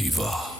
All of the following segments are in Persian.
هیوا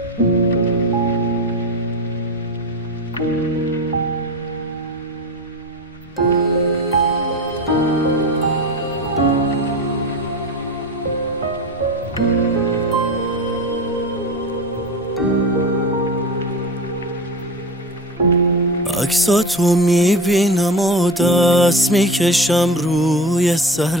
عکساتو می‌بینم و دست می‌کشم روی سر.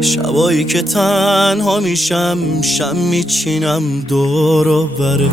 شبایی که تنها میشم شم میچینم دور و بره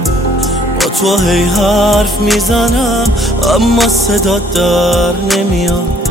با تو هی حرف می‌زنم اما صدا در نمیاد.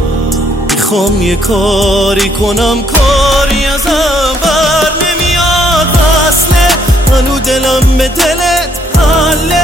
می‌خوام یه کاری کنم کاری ازم بر نمیاد. اصله هنو دلم به دلت حله.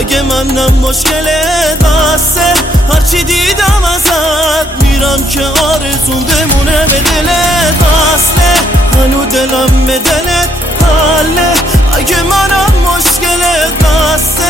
اگه منم مشکلت بسته هرچی دیدم ازت میرم که آرزون بمونه به دلت بسته هنو دلم به دلت حله. اگه منم مشکلت بسته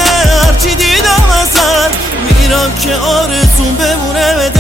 هرچی دیدم ازت میرم که آرزون بمونه به دلت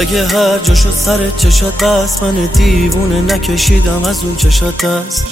اگه هر جا شد سرت چشات بس من دیوونه نکشیدم از اون چشات دست.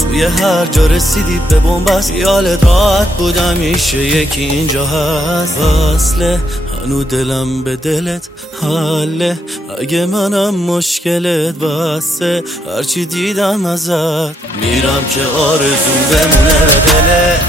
توی هر جا رسیدی به بومبست خیالت راحت بودم میشه یکی اینجا هست. اصله هنو دلم به دلت حله اگه منم مشکلت بسته هرچی دیدم ازت. میرم که آرزون بمونه به دلت.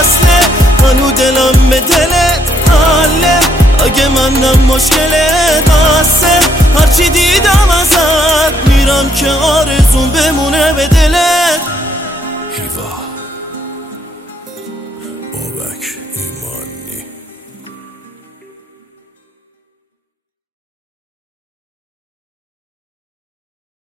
اصله هنو دلم به دلت حله اگه منم مشکلت هرچی دیدم ازت؟ میرم که آرزون بمونه به دلت. هیوا. بابک ایمان.